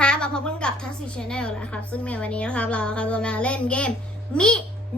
ครับมาพบกันกับทักซี่ชาแนลนะครับ ซึ่งในวันนี้นะครับเราครับจะมาเล่นเกมมิ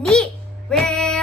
นิเร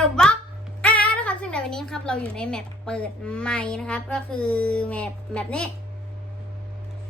ลบ็อกอาร์นะครับ ซึ่งในวันนี้ครับเราอยู่ในแมปเปิดใหม่นะครับ ก็คือแมปแมปนี้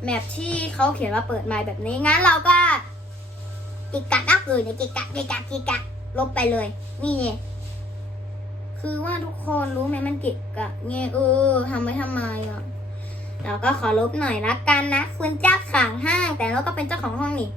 แมปที่เขาเขียนว่าเปิดใหม่แบบนี้งั้นเราก็กิกกัดนักเลยเดี๋ยกิกกัดกิกกัดกิกกัดลบไปเลย นี่ไงคือว่าทุกคนรู้ไหมมันกิกกัดเงี้ยเออทำไว้ทำไมอะ เราก็ขอลบหน่อยละกันนะ คุณเจ้าของห้าง แต่เราก็เป็นเจ้าของห้องนี่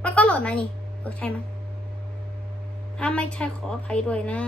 แล้วก็โหลดมานี่เออใช่ไหมถ้าไม่ใช่ขออภัยด้วยนะ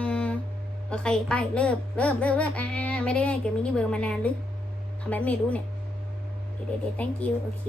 โอเคไปเริ่มเริ่มเริ่มเริ่มอ่าไม่ได้เล่นเกมมินิเวิร์มานานหรือทำไมไม่รู้เนี่ยเดี๋ยวเดี๋ยวเดี๋ยว thank you โอเค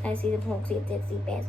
ได้สี่สิบหกสี่เจ็ดสี่แปด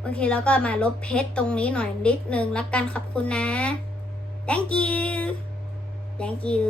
โอเค แล้วก็มาลบเพชรตรงนี้หน่อยนิดนึงละกันขอบคุณนะ thank you thank you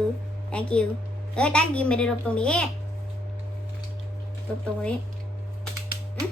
thank you เออ thank you ไม่ได้ลบตรงนี้ลบตรงนี้อืม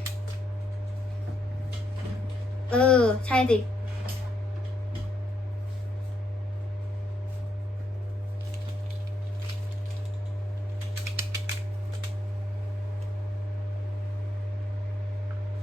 เออ ใช่สิ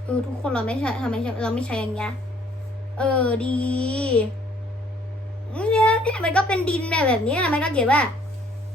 เออทุกคนเราไม่ใช่ทำไมเราไม่ใช้อย่างเงี้ย เออดีเนี่ยมันก็เป็นดินแบบแบบนี้มันก็เขียนว่า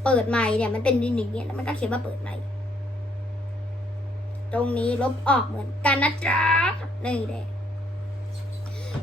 เปิดใหม่เนี่ยมันเป็นดินอย่างเงี้ยแล้วมันก็เขียนว่าเปิดใหม่ ตรงนี้ลบออกเหมือนกันนะจ๊ะนี่แหละ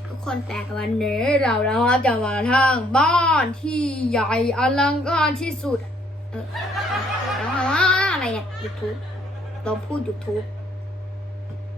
ทุกคนแต่วันนี้เรานะครับจะมาทางบ้านที่ใหญ่อลังการที่สุด เออแล้วว่าอะไรเนี่ยยูทูบเราพูดยูทูบ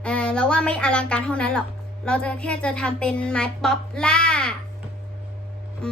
เออเราว่าไม่อลังการเท่านั้นหรอก เราจะแค่จะทำเป็นไม้ป๊อปล่า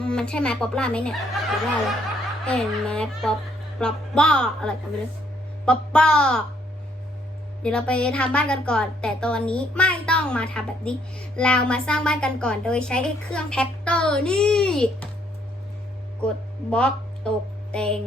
มมันใช่ไม้ป๊อปล่าไหมเนี่ยหรือว่าอะไร เห็นไหมป๊อปป๊อปบ้าอะไรกันไม่รู้ป๊อปบ้าเดี๋ยวเราไปทำบ้านกันก่อน แต่ตอนนี้ไม่ต้องมาทำแบบนี้ เรามาสร้างบ้านกันก่อนโดยใช้ไอ้เครื่องแท็กเตอร์นี่ กดบล็อกตกแต่ง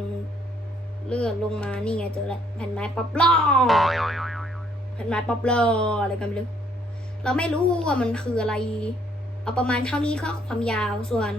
เลื่อนลงมานี่ไงเจอแล้วแผ่นไม้ป๊อปล่าแผ่นไม้ป๊อปล่าอะไรกันไม่รู้เราไม่รู้ว่ามันคืออะไร เอาประมาณเท่านี้ก็ความยาวส่วน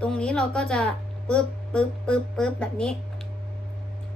ตรงนี้เราก็จะปึ๊บ ปึ๊บปึ๊บปึ๊บแบบนี้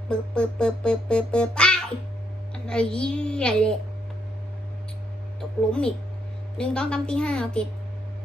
ปึ๊บปึ๊บปึ๊บปึ๊บปึ๊บปึ๊บอ้ายอะไรเนี่ยตกลุมอีกหนึ่งต้องตำตีห้าโอเค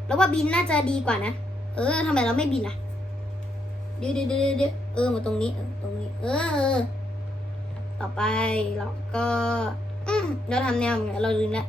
แล้วว่าบินน่าจะดีกว่านะ เออทำไมเราไม่บินอะเดี๋ยวเดี๋ยวเดี๋ยวเดี๋ยวเออมาตรงนี้เออตรงนี้เออเออ ต่อไปเราก็อืมเราทำแนวไงเราลืมละ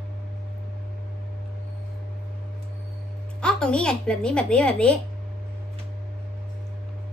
อ๋อตรงนี้ไงแบบนี้แบบนี้แบบนี้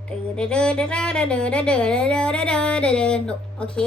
เดินเดินเดินเดินเดินเดินเดินเดินเดินเดินเดินเดินเดินโอเค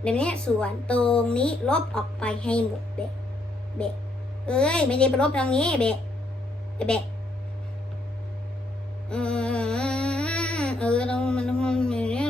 เดี๋ยวนี้ส่วนตรงนี้ลบออกไปให้หมดเบะเบะเอ้ยไม่ได้ไปลบตรงนี้เบะเบะอืมเออเรามัน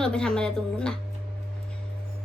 เราไปทำอะไรตรงนู้นน่ะ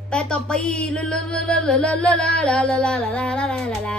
ไปต่อไปลาลาลาลาลาลาลาลาลาลาลาลา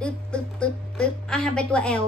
ตึ๊บตึ๊บตึ๊บตึ๊บอะทำเป็นตัว L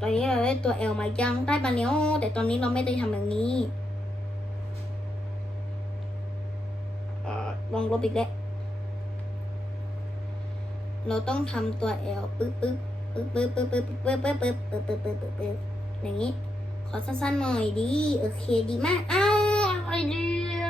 ตอนนี้เราได้ตัว L มายังได้ปะเนี้ยแต่ตอนนี้เราไม่ได้ทำอย่างนี้ลองลบอีกแล้ว เราต้องทำตัว L ปึ๊บปึ๊บปึ๊บปึ๊บปึ๊บปึ๊บปึ๊บปึ๊บปึ๊บปึ๊บปึ๊บปึ๊บปึ๊บปึ๊บอย่างนี้ ขอสั้นๆหน่อยดี โอเคดีมาก อ้าวอะไรเนี่ย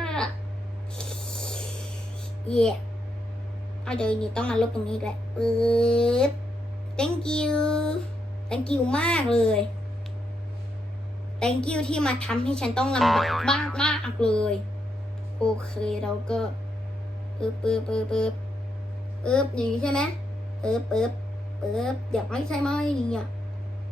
เย่ เอาเดี๋ยวนี้ต้องมาลบตรงนี้แหละปึ๊บ thank you thank you มากเลย thank you ที่มาทำให้ฉันต้องลำบากมากมากเลย โอเคเราก็ปึ๊บปึ๊บปึ๊บปึ๊บปึ๊บอย่างนี้ใช่ไหมปึ๊บปึ๊บปึ๊บอยาไม่ใช่ไหมเนี่ย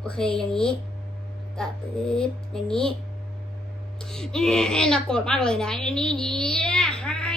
โอเคอย่างนี้ก็ปึ๊บอย่างนี้น่ากดมากเลยนะอันนี้ดีให้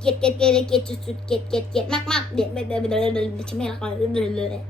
เกลียดเกลียดเกลียดเกลียดจุดๆเกลียดเกลียดเกลียดมากมากเดี๋ยวเดี๋ยวเดี๋ยวเดี๋ยวเดี๋ยวฉันไม่รักเลยเลยเลย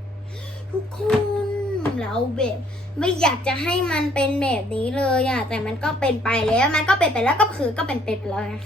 ทุกคนเราแบบไม่อยากจะให้มันเป็นแบบนี้เลยอะแต่มันก็เป็นไปแล้วมันก็เป็นไปแล้วก็คือก็เป็นไปแล้วนะ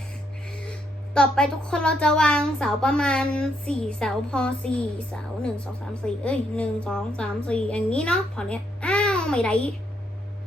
ต่อไปทุกคนเราจะวางเสาประมาณสี่เสาพอสี่เสาหนึ่งสองสามสี่เอ้ยหนึ่งสองสามสี่อย่างนี้เนาะพอเนี้ยอ้าวไม่ได้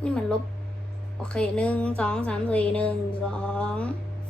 นี่มันลบ โอเคหนึ่งสองสามสี่หนึ่งสอง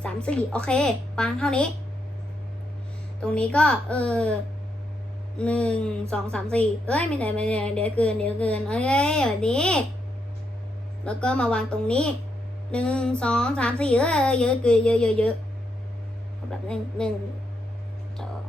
สามสี่โอเควางเท่านี้ ตรงนี้ก็เออหนึ่งสองสามสี่เอ้ยไม่ได้ไม่ได้เดี๋ยวเกินเดี๋ยวเกินเอ้ยแบบนี้ แล้วก็มาวางตรงนี้หนึ่งสองสามสี่เออเยอะเกินเยอะเยอะเยอะแบบหนึ่งหนึ่งสอง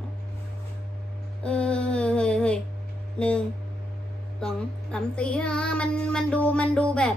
เออเฮ้ยเฮ้ยหนึ่งสองสามสี่เออมันมันดูมันดูแบบ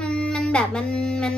มันมันแบบมันมัน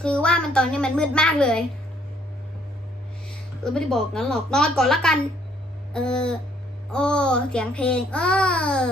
คือว่ามันตอนนี้มันมืดมากเลย เออไม่ได้บอกงั้นหรอกนอนก่อนละกัน เออ โอ้เสียงเพลง เออ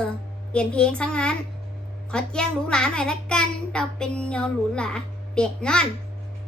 เปลี่ยนเพลงซะงั้น ขอแจ้งหรูหราหน่อยละกัน เราเป็นยอหรูหราเปียกนอน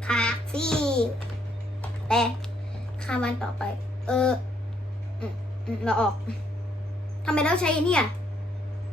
ค่ะสิแต่ข้ามวันต่อไป เอออืมอืมเราออกทำไมเราใช้เนี่ย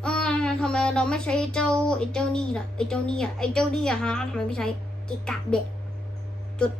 เออทำไมเราไม่ใช้เจ้าไอ้เจ้านี่ล่ะไอ้เจ้านี่อะไอ้เจ้านี่อะฮะทำไมไม่ใช้ กิกะเด็กจุด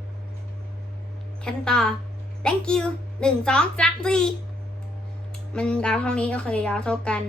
แคนต่อ thank you หนึ่งสองสามสี่มันยาวเท่านี้ โอเคยาวเท่ากัน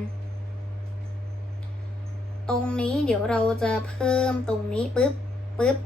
ตรงนี้เดี๋ยวเราจะเพิ่มตรงนี้ปึ๊บปึ๊บ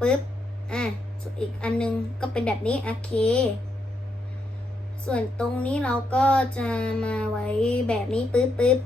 ปึ๊บอะส่วนอีกอันนึงก็เป็นแบบนี้โอเค ส่วนตรงนี้เราก็จะมาไว้แบบนี้ปึ๊บปึ๊บ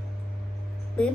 ปึ๊บ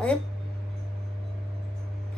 ปึ๊บ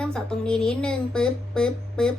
พิ่มเสาตรงนี้นิดนึงปึ๊บปึ๊บปึ๊บ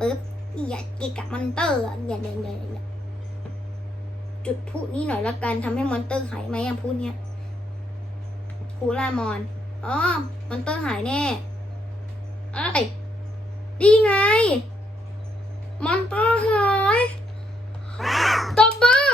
ปึ๊บอย่าเกะกะมอนเตอร์อะอย่าอย่าอย่าอย่าจุดพลุนี้หน่อยละกันทำให้มอนเตอร์หายไหมอะพลุเนี้ยพลุล่ามอนอ๋อมอนเตอร์หายแน่เอ้ยดีไง มอนเตอร์หายตบมือ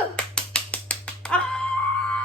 อ้า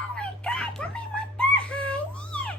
ว my god ทำไมมอนเตอร์หายเนี่ย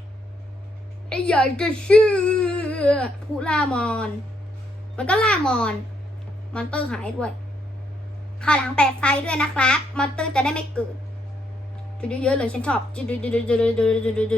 ไอ้อยากจะเชื่อ กับผู้ล่ามอน มันก็ล่ามอน มอนเตอร์หายด้วยข่าหลังแปดไฟด้วยนะครับ มอนเตอร์จะได้ไม่เกิด จุดเยอะๆเลยฉันชอบจุ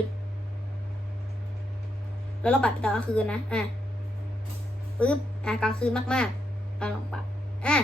ดๆแล้วเราปรับไปตอนกลางคืนนะ อะปึ๊บ อะกลางคืนมากๆเราลองปรับ อะ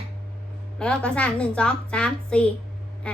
แล้วเราก็สร้างหนึ่งสองสามสี่อะ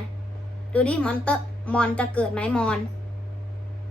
ดูดิ มอนเตอร์ มอนจะเกิดไหมมอน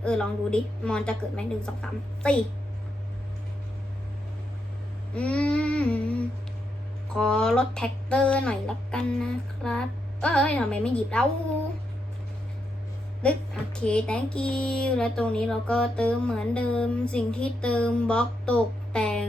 เออ ลองดูดิ มอนจะเกิดไหมหนึ่งสองสามสี่ อืม ขอลดแท็กเตอร์หน่อยละกันนะครับ เอ้ยทำไมไม่หยิบแล้วลึกโอเค thank you แล้วตรงนี้เราก็เติมเหมือนเดิม สิ่งที่เติมบล็อกตกแต่ง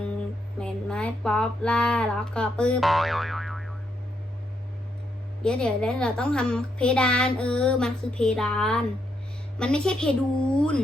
เหม็นไม้ป๊อปล่าแล้วก็ปึ๊บเดี๋ยวเดี๋ยวแล้วเราต้องทำเพดานเออ มันคือเพดาน มันไม่ใช่เพดูน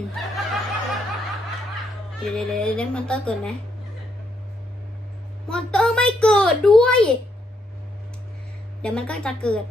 เดี๋ยวเดี๋ยวเดี๋ยวมอนเตอร์เกิดไหม มอนเตอร์ไม่เกิดด้วย เดี๋ยวมันก็จะเกิด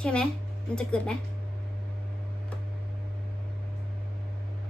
ใช่ไหม มันจะเกิดไหม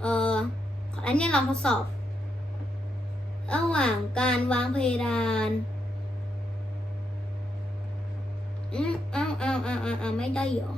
เอออันนี้ลองทดสอบ ระหว่างการวางเพดานอืมอ้าวอ้าวอ้าวอ้าวอ้าไม่ได้เหรอ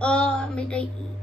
เออไม่ได้อีก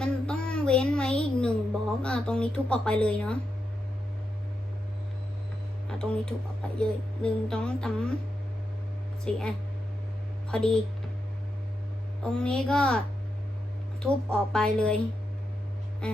มันต้องเว้นไว้อีกหนึ่งบล็อกอะ ตรงนี้ทุบออกไปเลยเนาะ ตรงนี้ทุบออกไปเลยหนึ่งต้องตำสี่อะพอดี ตรงนี้ก็ทุบออกไปเลยอะ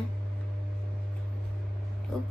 ทุบ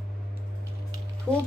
ทุบ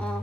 ออก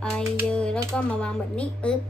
ไปเลยแล้วก็มาวางแบบนี้ปึ๊บ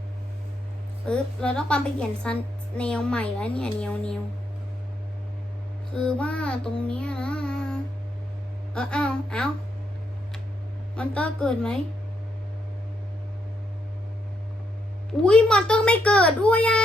ปึ๊บเราต้องความไปเปลี่ยนซันแนวใหม่แล้วเนี่ยแนวแนวคือว่าตรงเนี้ยนะเออเอาเอา มอนเตอร์เกิดไหม อุ้ยมอนเตอร์ไม่เกิดด้วยอะ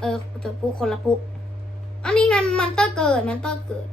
เออเจอปุ๊คนละปุอันนี้ไงมอนเตอร์เกิดมอนเตอร์เกิด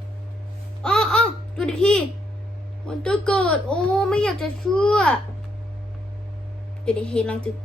อ๋ออ๋อดูดิที่มันจะเกิด โอ้ไม่อยากจะเชื่อจุดเห็นลังจุด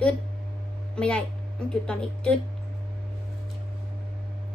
จุด ไม่ได้ต้องจุดตอนนี้จุด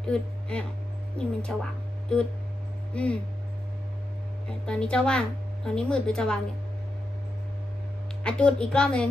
จุดอ้าวนี่มันจะว่างจุด อืม ตอนนี้จะว่าง ตอนนี้มืดหรือจะว่างเนี่ยอจุดอีกรอบหนึ่ง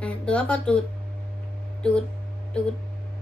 อะเดี๋ยวก็จุด จุด จุด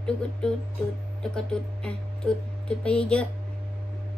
จุด จุด จุดแล้วก็จุด อะ จุด จุดไปเยอะ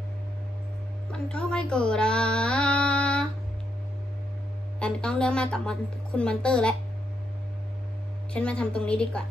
ๆมันชอบให้เกิดอะแต่ไม่ต้องเรื่องมากับมอนคุณมอนเตอร์แล้ว ฉันมาทำตรงนี้ดีกว่า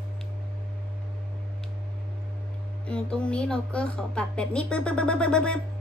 ตรงนี้เราก็ขอปรับแบบนี้ปึ๊บปึ๊บปึ๊บปึ๊บปึ๊บ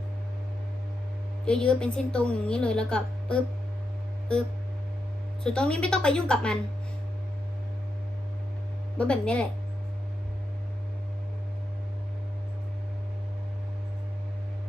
เยอะๆเป็นเส้นตรงอย่างนี้เลยแล้วก็ปึ๊บปึ๊บส่วนตรงนี้ไม่ต้องไปยุ่งกับมันแบบนี้แหละ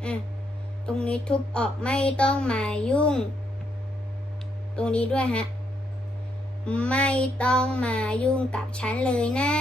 อะตรงนี้ทุบออกไม่ต้องมายุ่ง ตรงนี้ด้วยฮะ ไม่ต้องมายุ่งกับฉันเลยนะ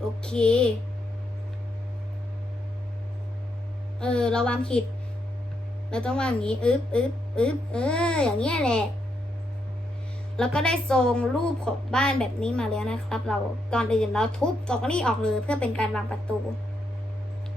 โอเค เออ เราวางผิด เราต้องวางอย่างนี้อึ๊บอึ๊บอึ๊บเออ อย่างเงี้ยแหละ แล้วก็ได้ทรงรูปของบ้านแบบนี้มาแล้วนะครับ เราก่อนอื่นเราทุบตรงนี้ออกเลยเพื่อเป็นการวางประตู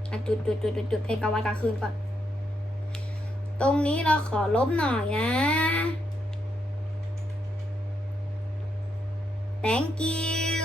อจุดจุดจุดจุดจุดเพลงกลางวันกลางคืนก่อน ตรงนี้เราขอลบหน่อยนะ thank you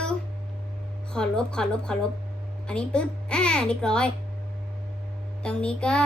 ขอลบขอลบขอลบ อันนี้ปึ๊บ อ่าเรียบร้อย ตรงนี้ก็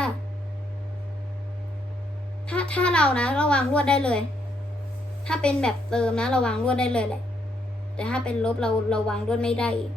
ถ้าถ้าเรานะเราวางลวดได้เลย ถ้าเป็นแบบเติมนะเราวางลวดได้เลยแหละ แต่ถ้าเป็นลบเราเราวางลวดไม่ได้อีก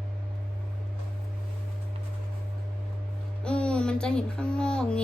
เออมันจะเห็นข้างนอกไง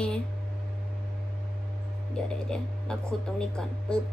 เดี๋ยวเดี๋ยวเดี๋ยวเราขุดตรงนี้ก่อนปึ๊บ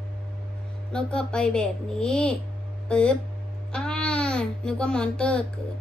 แล้วก็ไปแบบนี้ปึ๊บอ่านึกว่ามอนเตอร์เกิด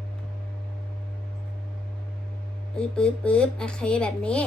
ปึ๊บปึ๊บปึ๊บโอเคแบบนี้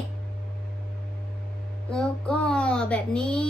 แล้วก็แบบนี้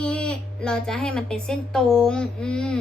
เราจะให้มันเป็นเส้นตรง อืม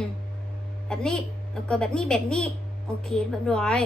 แบบนี้ แล้วก็แบบนี้แบบนี้ โอเคแบบร้อย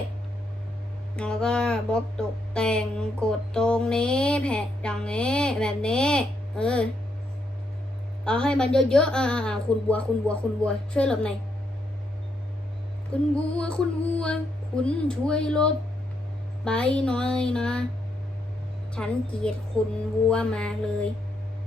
แล้วก็บล็อกตกแต่งกดตรงนี้แผะอย่างนี้แบบนี้ เออเอาให้มันเยอะๆอ่าคุณบัว คุณบัว คุณบัว ช่วยหลบหน่อยคุณบัว คุณบัว คุณช่วยลบ ไปหน่อยนะ ฉันเกลียดคุณบัวมากเลย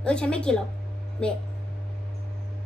เออฉันไม่เกลียดหรอกเบะ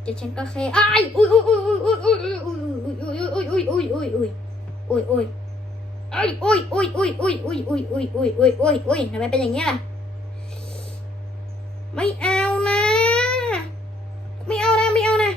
แต่ฉันก็แค่อ้ายอุ้ยอุ้ยอุ้ยอุ้ยอุ้ยอุ้ยอุ้ยอุ้ยอุ้ยอุ้ยอุ้ยอุ้ยอุ้ยอุ้ยอุ้ยไอ้อุ้ยอุ้ยอุ้ยอุ้ยอุ้ยอุ้ยอุ้ยอุ้ยอุ้ยอุ้ยอุ้ยทำไมเป็นอย่างเงี้ยล่ะไม่เอานะ ไม่เอานะ ไม่เอานะ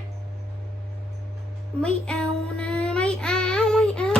ไม่เอานะ ไม่เอา ไม่เอา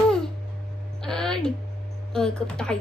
เอ้ยเออกือบตาย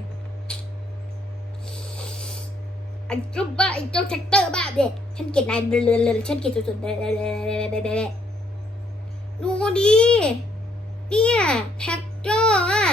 ไอ้เจ้าบ้าไอ้เจ้าแท็กเตอร์บ้า เกลียดนายเลยเลยฉันเกลียดสุดๆเลยเลยเลยเลยเลยดูดิเนี่ยแท็กเตอร์อะ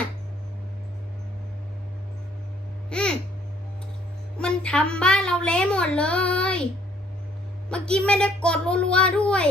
อืมมันทำบ้านเราเละหมดเลย เมื่อกี้ไม่ได้กดรัวๆด้วย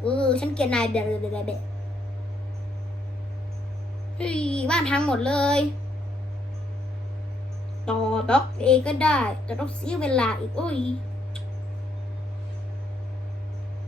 เออฉันเกลียดนายเด็ดเด็ดเด็ดเฮ้ยบ้านพังหมดเลยต่อบล็อกเองก็ได้ แต่ต้องเสียเวลาอีกโอ้ย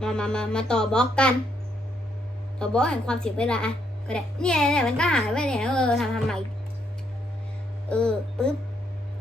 มามามามาต่อบล็อกกัน ต่อบล็อกแห่งความเสียเวลาอะก็ได้ เนี่ยเนี่ยมันก็หายไปเนี่ยเออทำทำไมเออปึ๊บ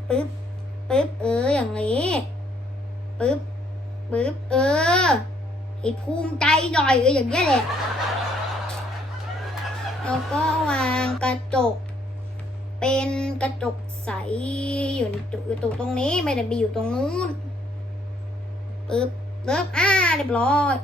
ปึ๊บปึ๊บเอออย่างนี้ปึ๊บปึ๊บเออให้ภูมิใจหน่อยเอออย่างเงี้ยแหละแล้วก็วางกระจก เป็นกระจกใสอยู่อยู่ตรงตรงนี้ไม่ได้ไปอยู่ตรงนู้นปึ๊บ ปึ๊บอ่าเรียบร้อย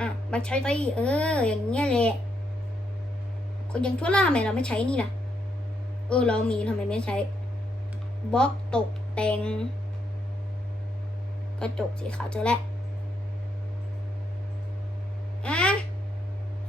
อะมาใช้ตีเออ อย่างเงี้ยแหละคนยังชั่วล่าทำไมเราไม่ใช้นี่ล่ะ เออ เรามีทำไมไม่ใช้บล็อกตกแต่งกระจกสีขาวเจอแล้วอะ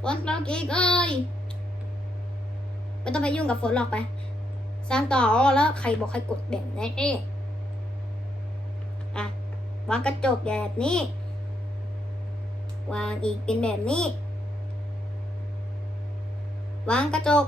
ฝนตกอีกเอ้ยไม่ต้องไปยุ่งกับฝนหรอกไปสร้างต่อแล้วใครบอกใครกดแบบนี้อะวางกระจกแบบนี้ วางอีกเป็นแบบนี้ วางกระจก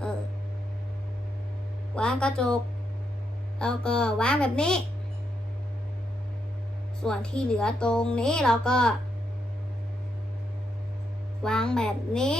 เออ วางกระจก แล้วก็วางแบบนี้ ส่วนที่เหลือตรงนี้เราก็ วางแบบนี้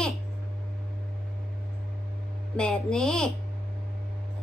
แบบนี้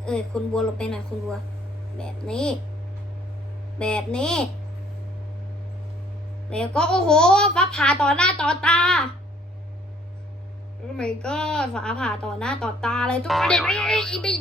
เอ้ยคุณบัวลงไปหน่อยคุณบัว แบบนี้ แบบนี้ แล้วก็โอ้โหฟ้าผ่าต่อหน้าต่อตาโอ้ my god ฟ้าผ่าต่อหน้าต่อตาเลยทุกคนเด็กไม่ไม่ไม่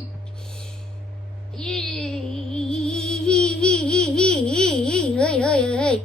เฮ้ยเฮ้ยเฮ้ย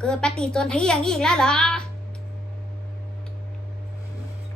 เกิดปฏิสนธิอย่างนี้อีกแล้วเหรอ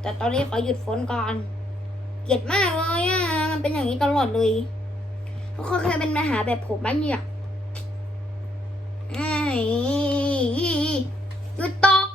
แต่ตอนนี้ขอหยุดฝนก่อน เกลียดมากเลยอะ มันเป็นอย่างนี้ตลอดเลยทำทุกคนเคยเป็นปัญหาแบบผมบ้างเนี่ยไอ้หยุดตก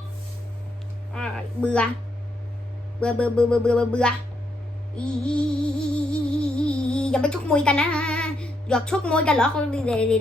อ้ายเบื่อเบื่อเบื่อเบื่อเบื่อเบื่อเบื่ออย่าไปชกมวยกันนะอยากชกมวยกันเหรอคนเดเดเด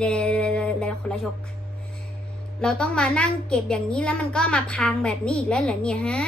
เดคนละชก เราต้องมานั่งเก็บอย่างนี้แล้วมันก็มาพังแบบนี้อีกแล้วเหรอเนี่ยฮะ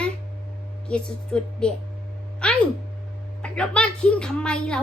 เกียดสุดๆเด็กไอ้ไปรถบ้านทิ้งทำไมเรา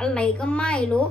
อะไรก็ไม่รู้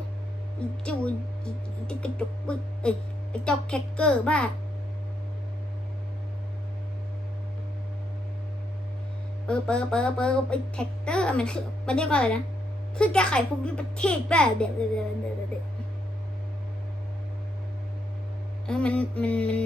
จูอีอีกระจกปึ๊กเอ้ยไอ้เจ้าแคคเกอร์บ้า เป อร์เปอร์เปอร์เปอร์ไอ้แท็กเตอร์มันคือมันเรียกว่าอะไรนะคือแก้ไขภูมิประเทศแบบเดี๋ยวเดี๋ยวเดี๋ยวเดี๋ยวเดี๋ยวเออมันมันมัน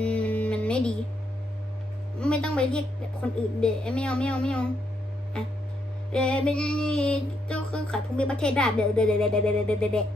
มันไม่ดี ไม่ต้องไปเรียกคนอื่นเดี๋ยวไม่เอาไม่เอาไม่เอาอะเดี๋ยวไม่ต้องคือขายภูมิประเทศแบบเดี๋ยวเดี๋ยวเดี๋ยวเดี๋ยวเดี๋ยวเดี๋ยวเดี๋ยวเดี๋ยว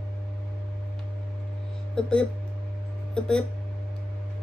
ปึ๊บปึ๊บปึ๊บ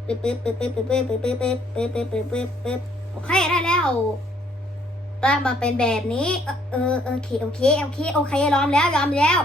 ปึ๊บปึ๊บปึ๊บปึ๊บปึ๊บปึ๊บปึ๊บปึ๊บปึ๊บปึ๊บปึ๊บปึ๊บปึ๊บปึ๊บโอเคได้แล้ว ตั้งมาเป็นแบบนี้เออเออโอเคโอเคโอเคโอเคยอมแล้วยอมแล้ว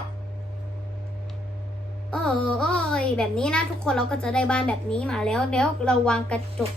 เออเอยแบบนี้นะทุกคนเราก็จะได้บ้านแบบนี้มาแล้วเดี๋ยวเราวางกระจก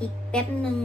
อีกแป๊บหนึ่ง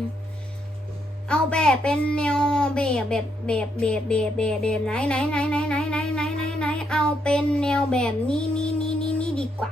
เอาแบบเป็นแนวแบบแบบแบบแบบแบบแบบแบบไหนไหนไหนไหนไหนไหนไหนไหนไหนเอาเป็นแนวแบบนี้นี่นี่นี่นี่ดีกว่า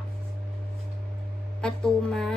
ประตูไม้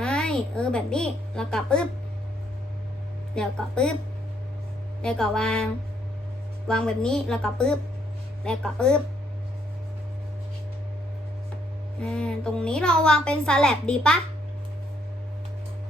เออแบบนี้แล้วก็ปึ๊บแล้วก็ปึ๊บ แล้วก็วาง วางแบบนี้แล้วก็ปึ๊บ แล้วก็ปึ๊บอ่าตรงนี้เราวางเป็นสแลบดีปะ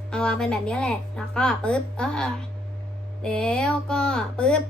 เอาวางเป็นแบบนี้แหละ แล้วก็ปึ๊บเออแล้วก็ปึ๊บ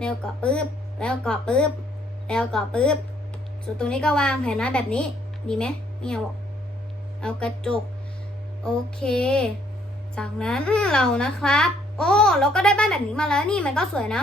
แล้วก็ปึ๊บ แล้วก็ปึ๊บ แล้วก็ปึ๊บ ส่วนตรงนี้ก็วางแผ่นไม้แบบนี้ ดีไหมไม่เอาเอากระจก โอเค จากนั้นเรานะครับ โอ้เราก็ได้บ้านแบบนี้มาแล้วนี่มันก็สวยนะ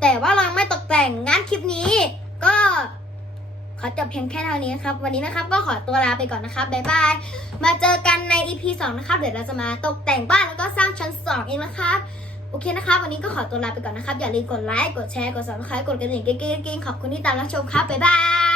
แต่ว่าเราไม่ตกแต่งงานคลิปนี้ ก็ขอจบเพียงแค่เท่านี้นะครับ วันนี้นะครับก็ขอตัวลาไปก่อนนะครับบ๊ายบาย มาเจอกันใน EP 2 นะครับ เดี๋ยวเราจะมาตกแต่งบ้านแล้วก็สร้างชั้น 2 เองนะครับโอเคนะครับ วันนี้ก็ขอตัวลาไปก่อนนะครับ อย่าลืมกดไลค์ กดแชร์ กด subscribe กดกระดิ่งกิ๊งๆขอบคุณที่ตามรับชมครับ บ๊ายบาย